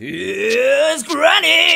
Here's Granny!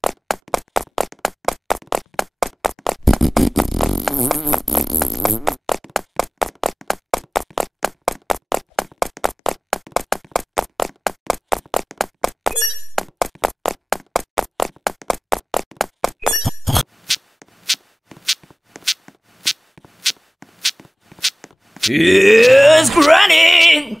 Who's running?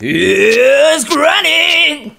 Who's running?